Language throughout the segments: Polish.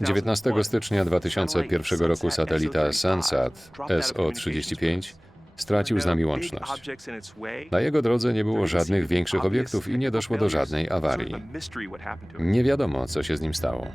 19 stycznia 2001 roku satelita Sansat SO-35 stracił z nami łączność. Na jego drodze nie było żadnych większych obiektów i nie doszło do żadnej awarii. Nie wiadomo, co się z nim stało.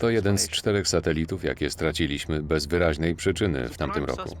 To jeden z czterech satelitów, jakie straciliśmy bez wyraźnej przyczyny w tamtym roku.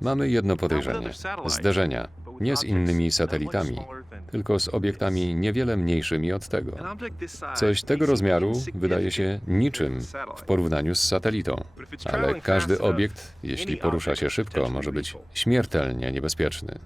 Mamy jedno podejrzenie: zderzenia, nie z innymi satelitami, tylko z obiektami niewiele mniejszymi od tego. Coś tego rozmiaru wydaje się niczym w porównaniu z satelitą, ale każdy obiekt, jeśli porusza się szybko, może być śmiertelnie niebezpieczny.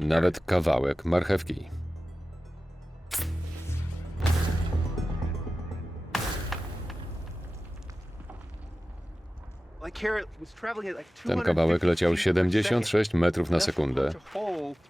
Nawet kawałek marchewki. Ten kawałek leciał 76 metrów na sekundę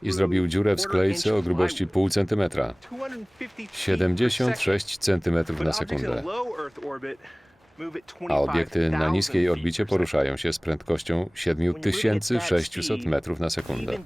i zrobił dziurę w sklejce o grubości pół centymetra. 76 centymetrów na sekundę. A obiekty na niskiej orbicie poruszają się z prędkością 7600 metrów na sekundę.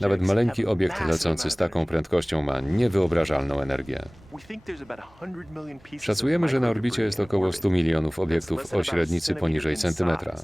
Nawet maleńki obiekt lecący z taką prędkością ma niewyobrażalną energię. Szacujemy, że na orbicie jest około 100 milionów obiektów o średnicy poniżej centymetra.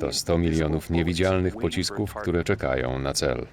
To 100 milionów niewidzialnych pocisków, które czekają na cel.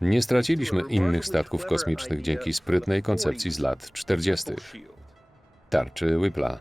Nie straciliśmy innych statków kosmicznych dzięki sprytnej koncepcji z lat 40. Tarczy Whipla.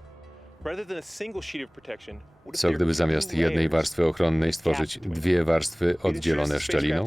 Co gdyby zamiast jednej warstwy ochronnej stworzyć dwie warstwy oddzielone szczeliną?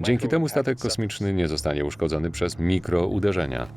Dzięki temu statek kosmiczny nie zostanie uszkodzony przez mikrouderzenia.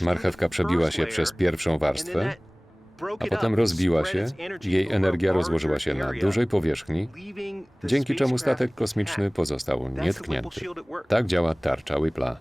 Marchewka przebiła się przez pierwszą warstwę, a potem rozbiła się, jej energia rozłożyła się na dużej powierzchni, dzięki czemu statek kosmiczny pozostał nietknięty. Tak działa tarcza Whipla.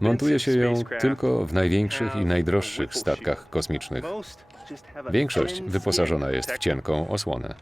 Montuje się ją tylko w największych i najdroższych statkach kosmicznych. Większość wyposażona jest w cienką osłonę.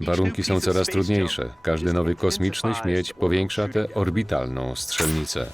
Warunki są coraz trudniejsze. Każdy nowy kosmiczny śmieć powiększa tę orbitalną strzelnicę.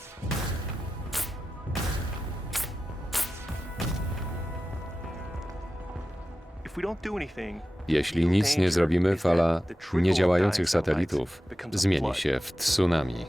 Jeśli nic nie zrobimy, fala niedziałających satelitów zmieni się w tsunami.